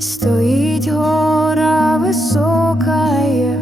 Стоїть гора висока, є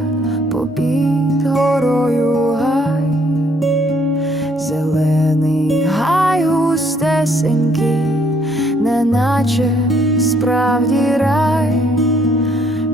попід горою гай, зелений гай густесенький, неначе справді рай,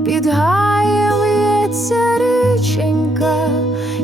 під гаєм лється річенька,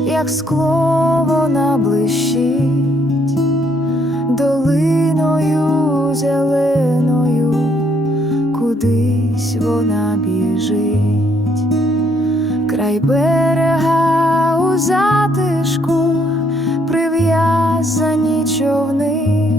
як скло вона блищить долиною кудись вона біжить, край берега у затишку прив'язані човни,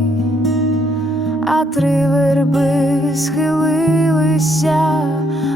а три верби схилилися,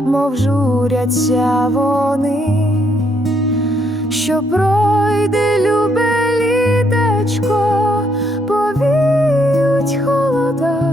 мов журяться вони, що пройде любе літечко, повіють холода,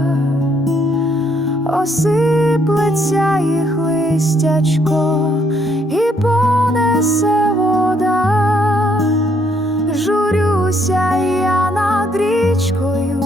посиплеться їх листячко і понесе вода, журюся я над річкою,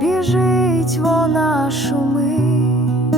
біжить вона шумить,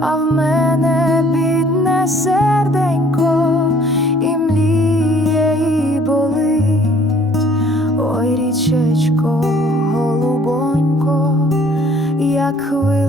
а в мене бідне серденько і мліє, і болить, ой річечко. голубонько, Як хвилин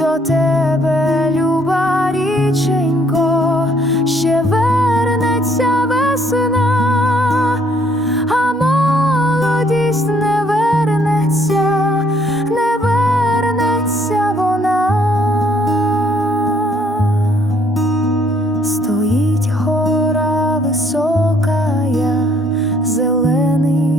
до тебе любов.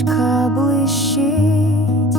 Зірочка блищить,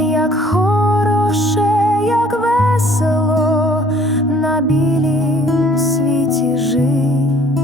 як хороше, як весело на білім світі жить,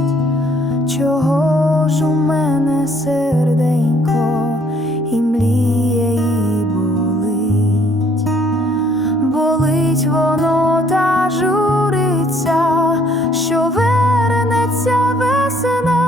чого ж у мене серденько і мліє, і болить, болить воно та журиться, що вернеться весна.